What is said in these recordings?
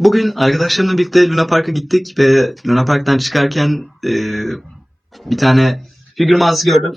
Bugün arkadaşlarımla birlikte Luna Park'a gittik ve Luna Park'tan çıkarken e, bir tane figür mağazası gördüm.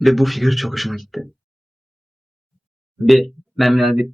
Ve bu figür çok hoşuma gitti. Bir, ben biraz bir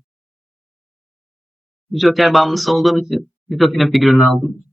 Joker bağımlısı olduğum için Joker'in figürünü aldım.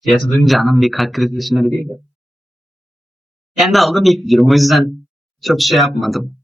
Fiyatı duyunca anam bir kalp krizi yaşına değil de. Kendi aldığım ilk figürüm o yüzden çok şey yapmadım.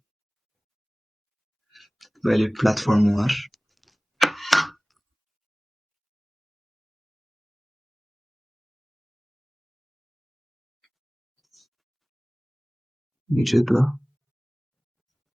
Böyle bir platformu var. Vücudu.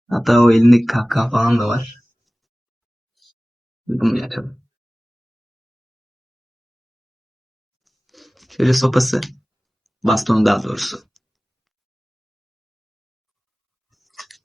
Hatta o elindeki kahkaha falan da var. Bunu yakalım. Şöyle sopası. Bastonu daha doğrusu.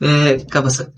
Ve kafası.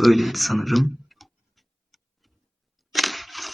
Böyleydi sanırım.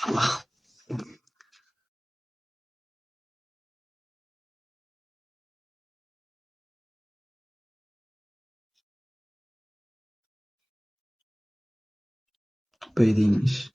Allah. Böyle değilmiş.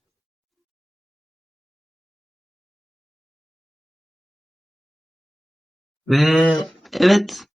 Ve evet.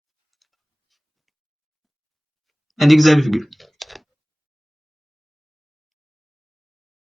Bence güzel bir figür.